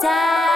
side.